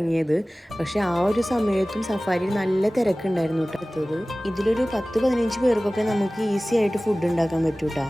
ഇറങ്ങിയത്. പക്ഷെ ആ ഒരു സമയത്തും സഫാരി നല്ല തിരക്കുണ്ടായിരുന്നു കേട്ടോ അടുത്തത് ഇതിലൊരു പത്ത് പതിനഞ്ച് പേർക്കൊക്കെ നമുക്ക് ഈസി ആയിട്ട് ഫുഡ് ഉണ്ടാക്കാൻ പറ്റൂട്ടാ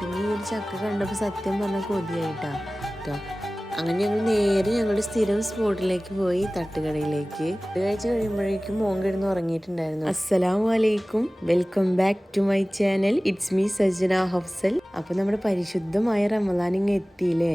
പിന്നെ ഈ ഒരു ചക്ക കണ്ടപ്പോൾ സത്യം പറഞ്ഞ കൊതിയായിട്ടാ കേട്ടോ അങ്ങനെ ഞങ്ങൾ നേരെ ഞങ്ങളുടെ സ്ഥിരം സ്പോട്ടിലേക്ക് പോയി തട്ടുകടയിലേക്ക്. ഒരാഴ്ച കഴിയുമ്പോഴേക്കും മോൻ കിടന്ന് ഉറങ്ങിയിട്ടുണ്ടായിരുന്നു. അസ്സലാമു അലൈക്കും welcome back to my channel. It's me Sajana Hafsal. അപ്പോൾ നമ്മുടെ പരിശുദ്ധമായ റമദാൻ ഇങ്ങ് എത്തിയില്ലേ?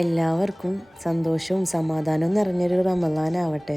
എല്ലാവർക്കും സന്തോഷവും സമാധാനവും നിറഞ്ഞൊരു റമദാനാവട്ടെ.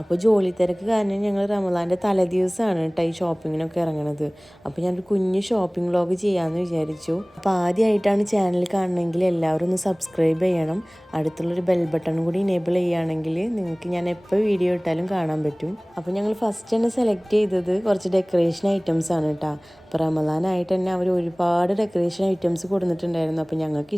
അപ്പോൾ ജോലി തിരക്ക് കാരണം ഞങ്ങൾ റമദാന്റെ തലേദിവസമാണ് കേട്ടോ ഈ ഷോപ്പിങ്ങിനൊക്കെ ഇറങ്ങണത്. അപ്പോൾ ഞാനൊരു കുഞ്ഞ് ഷോപ്പിംഗ് വ്ളോഗ് ചെയ്യാമെന്ന് വിചാരിച്ചു. അപ്പോൾ ആദ്യമായിട്ടാണ് ചാനൽ കാണണമെങ്കിൽ എല്ലാവരും ഒന്ന് സബ്സ്ക്രൈബ് ചെയ്യണം. അടുത്തുള്ളൊരു ബെൽ ബട്ടൺ കൂടി ഇനേബിൾ ചെയ്യുകയാണെങ്കിൽ നിങ്ങൾക്ക് ഞാൻ എപ്പോൾ വീഡിയോ ഇട്ടാലും കാണാൻ പറ്റും. അപ്പോൾ ഞങ്ങൾ ഫസ്റ്റ് തന്നെ സെലക്ട് ചെയ്തത് കുറച്ച് ഡെക്കറേഷൻ ഐറ്റംസ് ആണ് കേട്ടോ അപ്പോൾ റമദാനായിട്ട് തന്നെ അവർ ഒരുപാട് ഡെക്കറേഷൻ ഐറ്റംസ് കൊടുത്തിട്ടുണ്ടായിരുന്നു. അപ്പോൾ ഞങ്ങൾക്ക്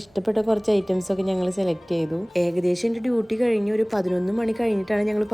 ഇഷ്ടപ്പെട്ട കുറച്ച് ഐറ്റംസൊക്കെ ഞങ്ങൾ സെലക്ട് ചെയ്തു. ഏകദേശം എന്റെ ഡ്യൂട്ടി കഴിഞ്ഞ് ഒരു പതിനൊന്ന് മണി കഴിഞ്ഞിട്ടാണ് ഞങ്ങൾ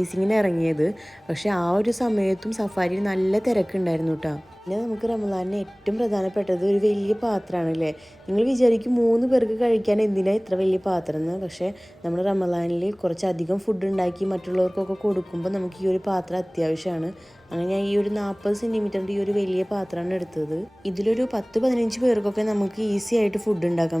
പർച്ചേസിങ്ങിന് ഇറങ്ങിയത്. പക്ഷേ ആ ഒരു സമയത്തും സഫാരിയിൽ നല്ല തിരക്കുണ്ടായിരുന്നു കേട്ടോ. പിന്നെ നമുക്ക് റമദാനിന് ഏറ്റവും പ്രധാനപ്പെട്ടത് ഒരു വലിയ പാത്രമാണ് അല്ലേ നിങ്ങൾ വിചാരിക്കും മൂന്ന് പേർക്ക് കഴിക്കാൻ എന്തിനാണ് ഇത്ര വലിയ പാത്രം എന്ന്. പക്ഷേ നമ്മൾ റമദാനിൽ കുറച്ചധികം ഫുഡ് ഉണ്ടാക്കി മറ്റുള്ളവർക്കൊക്കെ കൊടുക്കുമ്പോൾ നമുക്ക് ഈ ഒരു പാത്രം അത്യാവശ്യമാണ്. അങ്ങനെ ഞാൻ ഈ ഒരു നാൽപ്പത് സെന്റിമീറ്ററിന്റെ ഈ ഒരു വലിയ പാത്രമാണ് എടുത്തത്. ഇതിലൊരു പത്ത് പതിനഞ്ച് പേർക്കൊക്കെ നമുക്ക് ഈസി ആയിട്ട് ഫുഡ് ഉണ്ടാക്കാൻ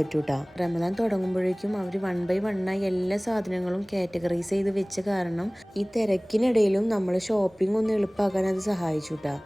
പറ്റൂട്ടാ റമദാൻ തുടങ്ങുമ്പോഴേക്കും അവർ വൺ ബൈ വണ്ണായി എല്ലാ സാധനങ്ങളും കാറ്റഗറൈസ് ചെയ്ത് വെച്ച കാരണം ഈ തിരക്കിനിടയിലും നമ്മൾ ഷോപ്പിംഗ് ഒന്ന് എളുപ്പമാക്കാൻ അത് സഹായിച്ചുട്ടാ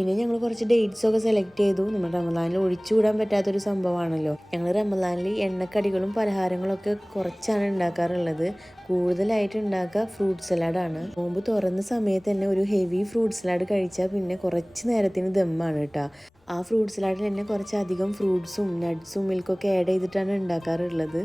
പിന്നെ ഞങ്ങൾ കുറച്ച് ഡേറ്റ്സ് ഒക്കെ സെലക്ട് ചെയ്തു. നമ്മൾ റമദാനിൽ ഒഴിച്ചുകൂടാൻ പറ്റാത്തൊരു സംഭവമാണല്ലോ. ഞങ്ങൾ റമദാനിൽ എണ്ണക്കടികളും പലഹാരങ്ങളൊക്കെ കുറച്ചാണ് ഉണ്ടാക്കാറുള്ളത് കൂടുതലായിട്ട് ഉണ്ടാക്കുക ഫ്രൂട്ട് സലാഡാണ് നോമ്പ് തുറന്ന സമയത്ത് തന്നെ ഒരു ഹെവി ഫ്രൂട്ട് സലാഡ് കഴിച്ചാൽ പിന്നെ കുറച്ച് നേരത്തിന് ദമ്മാണ് കേട്ടോ ആ ഫ്രൂട്ട് സലാഡിൽ തന്നെ കുറച്ചധികം ഫ്രൂട്ട്സും നട്ട്സും മിൽക്കൊക്കെ ആഡ് ചെയ്തിട്ടാണ് ഉണ്ടാക്കാറുള്ളത്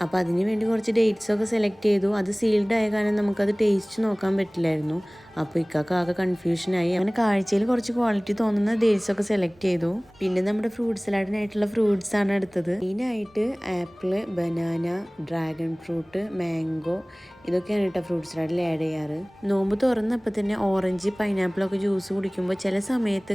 അപ്പോൾ അതിന് വേണ്ടി കുറച്ച് ഡേറ്റ്സൊക്കെ സെലക്ട് ചെയ്തു. അത് സീൽഡ് ആയ കാരണം നമുക്കത് ടേസ്റ്റ് നോക്കാൻ പറ്റില്ലായിരുന്നു. അപ്പോൾ ഇക്കാക്ക് ആകെ കൺഫ്യൂഷനായി അങ്ങനെ കാഴ്ചയിൽ കുറച്ച് ക്വാളിറ്റി തോന്നുന്ന ഡേറ്റ്സൊക്കെ സെലക്ട് ചെയ്തു. പിന്നെ നമ്മുടെ ഫ്രൂട്ട് സലാഡിനായിട്ടുള്ള ഫ്രൂട്ട്സ് ആണ് എടുത്തത്. മെയിനായിട്ട് apple banana dragon fruit mango ഇതൊക്കെയാണ് കേട്ടോ ഫ്രൂട്ട് സലാഡിൽ ആഡ് ചെയ്യാറ്. നോമ്പ് തുറന്നപ്പോൾ തന്നെ ഓറഞ്ച് പൈനാപ്പിളൊക്കെ ജ്യൂസ് കുടിക്കുമ്പോൾ ചില സമയത്ത്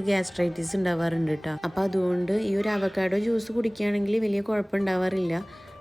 ഗ്യാസ്ട്രൈറ്റിസ് ഉണ്ടാവാറുണ്ട് കേട്ടോ. അപ്പോൾ അതുകൊണ്ട് ഈ ഒരു അവക്കാഡോ ജ്യൂസ് കുടിക്കുകയാണെങ്കിൽ വലിയ കുഴപ്പമുണ്ടാവാറില്ല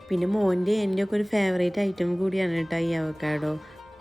പിന്നെ മോന്റെ എന്റെ ഒക്കെ ഒരു ഫേവറേറ്റ് ഐറ്റം കൂടിയാണ് കേട്ടോ ഈ അവക്കാഡോ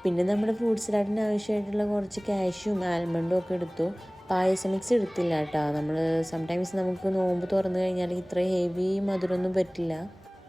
പിന്നെ നമ്മുടെ ഫ്രൂട്ട് സലാഡിന് ആവശ്യമായിട്ടുള്ള കുറച്ച് കാഷ്യും ആൽമണ്ടും ഒക്കെ എടുത്തു. പായസം മിക്സ് എടുത്തില്ല കേട്ടോ. നമ്മൾ സംടൈംസ് നമുക്ക് നോമ്പ് തുറന്നു കഴിഞ്ഞാൽ ഇത്ര ഹെവി മധുരമൊന്നും പറ്റില്ല.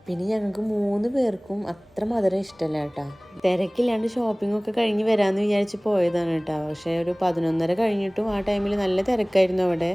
പിന്നെ ഞങ്ങൾക്ക് മൂന്ന് പേർക്കും അത്ര മധുരം ഇഷ്ടമല്ല കേട്ടോ. തിരക്കില്ലാണ്ട് ഷോപ്പിംഗ് ഒക്കെ കഴിഞ്ഞ് വരാമെന്ന് വിചാരിച്ച് പോയതാണ് കേട്ടോ. പക്ഷേ ഒരു പതിനൊന്നര കഴിഞ്ഞിട്ടും ആ ടൈമിൽ നല്ല തിരക്കായിരുന്നു അവിടെ.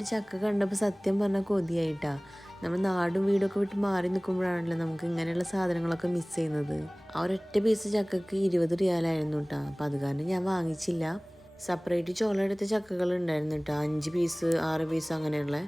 ഒരു ചക്ക കണ്ടപ്പോൾ സത്യം പറഞ്ഞാൽ കൊതിയായിട്ടാ. നമ്മൾ നാടും വീടൊക്കെ വിട്ട് മാറി നിൽക്കുമ്പോഴാണല്ലോ നമുക്ക് ഇങ്ങനെയുള്ള സാധനങ്ങളൊക്കെ മിസ് ചെയ്യുന്നത്. ആ ഒരൊറ്റ പീസ് ചക്കക്ക് ഇരുപത് റിയാലായിരുന്നു കേട്ടോ അപ്പം അത് കാരണം ഞാൻ വാങ്ങിച്ചില്ല. സെപ്പറേറ്റ് ചോള എടുത്ത ചക്കകൾ ഉണ്ടായിരുന്നു കേട്ടോ അഞ്ച് പീസ് ആറ് പീസ് അങ്ങനെയുള്ള.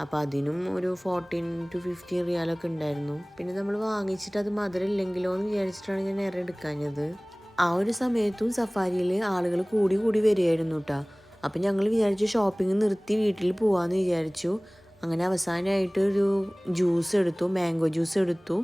അപ്പോൾ അതിനും ഒരു ഫോർട്ടീൻ ടു ഫിഫ്റ്റീൻ റിയാലൊക്കെ ഉണ്ടായിരുന്നു. പിന്നെ നമ്മൾ വാങ്ങിച്ചിട്ട് അത് മധുരം ഇല്ലെങ്കിലോ എന്ന് വിചാരിച്ചിട്ടാണ് ഞാൻ നേരെ എടുക്കാഞ്ഞത്. ആ ഒരു സമയത്തും സഫാരിയിൽ ആളുകൾ കൂടി കൂടി വരികയായിരുന്നു കേട്ടോ അപ്പം ഞങ്ങൾ വിചാരിച്ചു ഷോപ്പിംഗ് നിർത്തി വീട്ടിൽ പോകാമെന്ന് വിചാരിച്ചു. അങ്ങനെ അവസാനമായിട്ട് ഒരു ജ്യൂസ് എടുത്തു മാംഗോ ജ്യൂസ് എടുത്തു.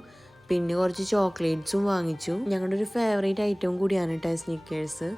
പിന്നെ കുറച്ച് ചോക്ലേറ്റ്സും വാങ്ങിച്ചു. ഞങ്ങളുടെ ഒരു ഫേവറേറ്റ് ഐറ്റം കൂടിയാണ് കേട്ടോ സ്നിക്കേഴ്സ്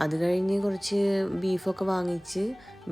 അത് കഴിഞ്ഞ് കുറച്ച് ബീഫൊക്കെ വാങ്ങിച്ച്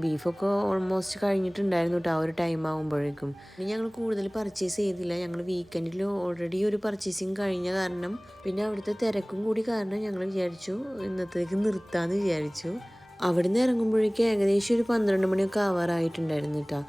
ബീഫൊക്കെ ഓൾമോസ്റ്റ് കഴിഞ്ഞിട്ടുണ്ടായിരുന്നു കേട്ടോ ആ ഒരു ടൈം ആകുമ്പോഴേക്കും പിന്നെ ഞങ്ങൾ കൂടുതൽ പർച്ചേസ് ചെയ്തില്ല. ഞങ്ങൾ വീക്കെൻഡിൽ ഓൾറെഡി ഒരു പർച്ചേസിങ് കഴിഞ്ഞ കാരണം പിന്നെ അവിടുത്തെ തിരക്കും കൂടി കാരണം ഞങ്ങൾ വിചാരിച്ചു ഇന്നത്തേക്ക് നിർത്താമെന്ന് വിചാരിച്ചു. അവിടുന്ന് ഇറങ്ങുമ്പോഴേക്കും ഏകദേശം ഒരു പന്ത്രണ്ട് മണിയൊക്കെ ആവാറായിട്ടുണ്ടായിരുന്നു കേട്ടോ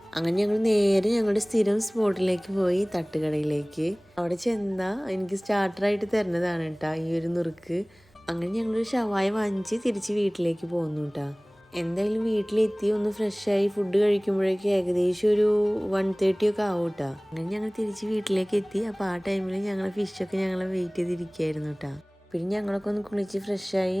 അങ്ങനെ ഞങ്ങൾ നേരെ ഞങ്ങളുടെ സ്ഥിരം സ്പോട്ടിലേക്ക് പോയി തട്ടുകടയിലേക്ക്. അവിടെ ചെന്നാൽ എനിക്ക് സ്റ്റാർട്ടറായിട്ട് തരുന്നതാണ് കേട്ടോ ഈ ഒരു നുറുക്ക്. അങ്ങനെ ഞങ്ങൾ ഷവായ വാങ്ങിച്ച് തിരിച്ച് വീട്ടിലേക്ക് പോകുന്നു കേട്ടോ എന്തായാലും വീട്ടിലെത്തി ഒന്ന് ഫ്രഷായി ഫുഡ് കഴിക്കുമ്പോഴേക്ക് ഏകദേശം ഒരു വൺ തേർട്ടി ഒക്കെ ആവും കേട്ടോ അങ്ങനെ ഞങ്ങൾ തിരിച്ച് വീട്ടിലേക്ക് എത്തി. അപ്പോൾ ആ ടൈമിൽ ഞങ്ങൾ ഫിഷൊക്കെ ഞങ്ങളെ വെയിറ്റ് ചെയ്തിരിക്കുകയായിരുന്നു കേട്ടോ പിന്നെ ഞങ്ങളൊക്കെ ഒന്ന് കുളിച്ച് ഫ്രഷായി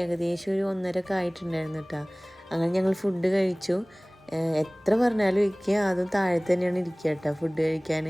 ഏകദേശം ഒരു ഒന്നരക്കെ ആയിട്ടുണ്ടായിരുന്നു കേട്ടോ അങ്ങനെ ഞങ്ങൾ ഫുഡ് കഴിച്ചു. എത്ര പറഞ്ഞാലും ഇരിക്കുക അതും താഴെ തന്നെയാണ് ഇരിക്കുക കേട്ടോ ഫുഡ് കഴിക്കാൻ.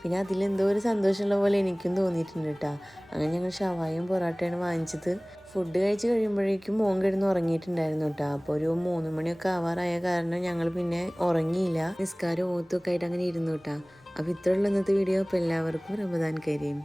പിന്നെ അതിലെന്തോ ഒരു സന്തോഷമുള്ള പോലെ എനിക്കും തോന്നിയിട്ടുണ്ട് കേട്ടോ അങ്ങനെ ഞങ്ങൾ ഷവായും പൊറോട്ടയാണ് വാങ്ങിച്ചത്. ഫുഡ് കഴിച്ച് കഴിയുമ്പോഴേക്കും മോൻ കിടന്ന് ഉറങ്ങിയിട്ടുണ്ടായിരുന്നു കേട്ടോ അപ്പോൾ ഒരു മൂന്ന് മണിയൊക്കെ ആവാറായ കാരണം ഞങ്ങൾ പിന്നെ ഉറങ്ങിയില്ല. നിസ്കാരം ഓത്തൊക്കെ ആയിട്ട് അങ്ങനെ ഇരുന്നു കേട്ടോ അപ്പോൾ ഇത്രയുള്ള ഇന്നത്തെ വീഡിയോ അപ്പോൾ എല്ലാവർക്കും റമദാൻ കരീം.